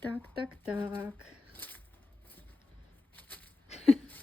Так, так, так.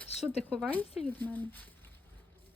Що ти ховаєшся від мене?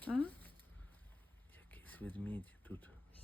А? Якийсь ведмідь тут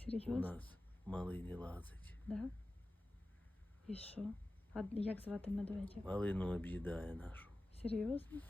у Серйозно? нас малині лазить. Да? І що? А як звати медведя? Малину об'їдає нашу. Серйозно?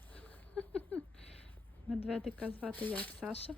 Медведика звати як? Саша?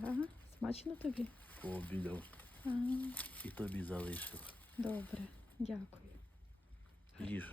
Так, смачно тобі? Пообідав А, і тобі залишив. добре, дякую. Їж.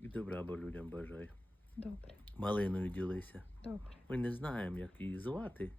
І добра бо людям бажаю. Добре, Малиною ділися. добре, Ми не знаємо, як її звати,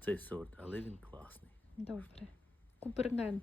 цей сорт, але він класний. добре. Купергент.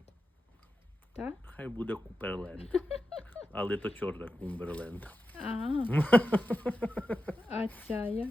Так? Хай буде Куперленд. Але то чорна Кумберленд. А, а ця як?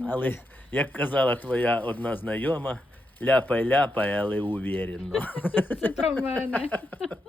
Але, як казала твоя одна знайома, ляпай ляпай, але увірено. Це про мене.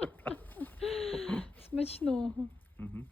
Смачного. Мгм.